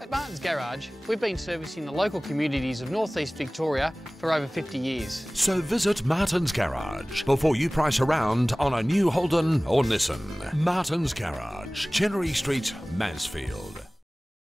At Martin's Garage, we've been servicing the local communities of northeast Victoria for over 50 years. So visit Martin's Garage before you price around on a new Holden or Nissan. Martin's Garage, Chenery Street, Mansfield.